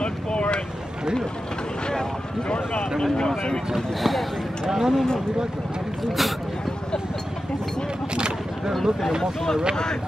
look for it. Short up, let's go, baby. No, no, no, we like that. I didn't think so. They're looking at most of my relatives.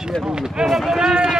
She had.